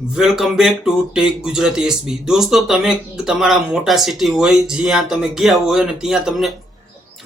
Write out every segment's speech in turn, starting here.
Welcome back to Tech Gujarati SB દોસ્તો, તમે તમારા મોટા સિટી હોય, જ્યાં તમે ગયા હોય અને ત્યાં તમને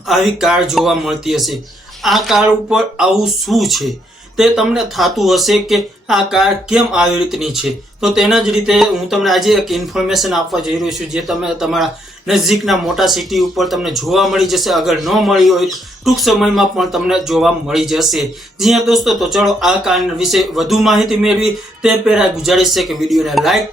આવી કાર જોવા મળતી હશે. આ કાર ઉપર આવું શું છે? તે તમને થતું હશે કે આ કાર કેમ આવી રીતની છે? તો તેના જ રીતે હું તમને આજે એક ઇન્ફોર્મેશન આપવા જઈ રહ્યો છું જે તમે તમારા નજીકના મોટા સિટી ઉપર તમને જોવા મળી જશે. અગર ન મળી હોય, ટૂંક સમયમાં પણ તમને જોવા મળી જશે. જી હા દોસ્તો, તો ચલો આ કાર વિશે વધુ માહિતી મેળવી. તે પહેલાં ગુજારીશ છે કે વિડીયોને લાઇક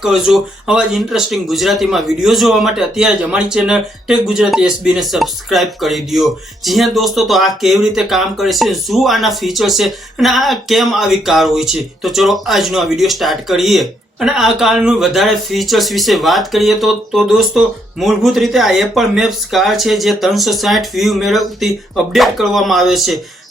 કરજો. આવા જ ઇન્ટરેસ્ટિંગ ગુજરાતીમાં વીડિયો જોવા માટે અત્યારે જ અમારી ચેનલ ટેક ગુજરાતી એસબીને સબસ્ક્રાઇબ કરી દો જી હા દોસ્તો, તો આ કેવી રીતે કામ કરે છે, શું આના ફીચર છે, અને આ કેમ આવી કાર હોય છે? તો ચલો આજનો આ વીડિયો સ્ટાર્ટ કરીએ. અને આ કારનું વધારે ફીચર્સ વિશે વાત કરીએ તો તો દોસ્તો, મૂળભૂત રીતે આ એપલ મેપ્સ કાર છે જે ત્રણસો સાઠ વ્યૂ મેળવતી અપડેટ કરવામાં આવે છે.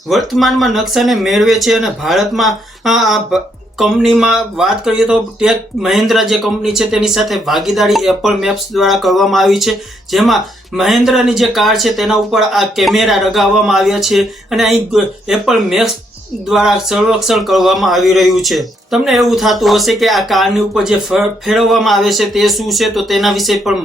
વર્તમાનમાં નકશાને મેળવે છે અને ભારતમાં આ કંપનીમાં વાત કરીએ તો ટેક મહિન્દ્રા જે કંપની છે તેની સાથે ભાગીદારી એપલ મેપ્સ દ્વારા કરવામાં આવી છે. જેમાં મહિન્દ્રાની જે કાર છે તેના ઉપર આ કેમેરા લગાવવામાં આવ્યા છે. અને અહીં એપલ મેપ્સ દ્વારા સંરક્ષણ કરવામાં આવી રહ્યું છે. તમને એવું થતું હશે કે આ કારની ઉપર જે ફર- ફેરવવામાં આવે છે તે શું છે? તો તેના વિશે પણ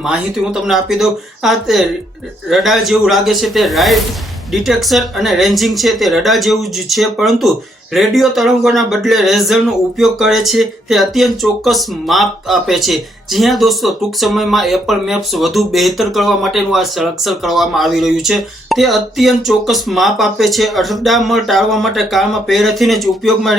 માહિતી હું તમને આપી દઉં. આ તે રડાર જેવું લાગે છે તે રાઇટ ડિટેક્શન અને રેન્જિંગ છે તે રડાર જેવું જ છે, પરંતુ રેડિયો તરંગોના બદલે રેઝરનો ઉપયોગ કરે છે તે અત્યંત ચોક્કસ માપ આપે છે. જ્યાં દોસ્તો, ટૂંક સમયમાં એપલ મેપ્સ વધુ બહેતર કરવા માટેનું આ સંરક્ષણ કરવામાં આવી રહ્યું છે. તે અત્યંત ચોક્કસ માપ આપે છે. અથડામણ ટાળવા માટે કારમાં પહેરેથીને જ ઉપયોગમાં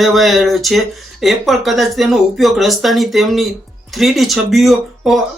રહેવાય છે. એપલ કદાચ તેનો ઉપયોગ રસ્તાની તેમની થ્રીડી છબીઓ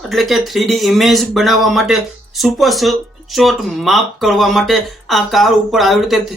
એટલે કે થ્રીડી ઇમેજ બનાવવા માટે સુપર ચોટ માપ કરવા માટે આ કાર ઉપર આવી રીતે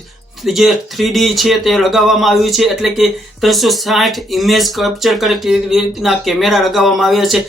જે થ્રીડી છે તે લગાવવામાં આવ્યું છે, એટલે કે ત્રણસો સાઠ ઇમેજ કેપ્ચર કરે તે રીતના કેમેરા લગાવવામાં આવ્યા છે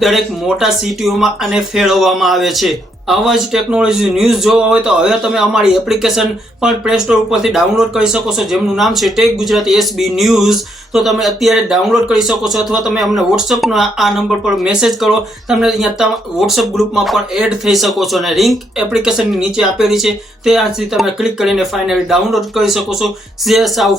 દરેક મોટા સિટીઓમાં આને ફેરવવામાં આવે છે. આવા જ ટેકનોલોજી ન્યૂઝ જોવા હોય તો હવે તમે અમારી એપ્લિકેશન પણ પ્લે સ્ટોર ઉપરથી ડાઉનલોડ કરી શકો છો, જેમનું નામ છે ટેક ગુજરાતી એસબી ન્યૂઝ તો તમે અત્યારે ડાઉનલોડ કરી શકો છો અથવા તમે અમને વોટ્સઅપના આ નંબર પર મેસેજ કરો, તમને અહીંયા વોટ્સઅપ ગ્રુપમાં પણ એડ થઈ શકો છો અને રિંક એપ્લિકેશનની નીચે આપેલી છે. તે આજથી તમે ક્લિક કરીને ફાઇનલી ડાઉનલોડ કરી શકો છો. જે સાવ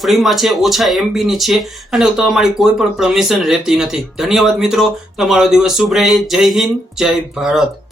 ફ્રીમાં છે, ઓછા એમબીની છે અને તમારી કોઈ પણ પરમિશન રહેતી નથી. ધન્યવાદ મિત્રો, તમારો દિવસ શુભ રહે. જય હિન્દ, જય ભારત.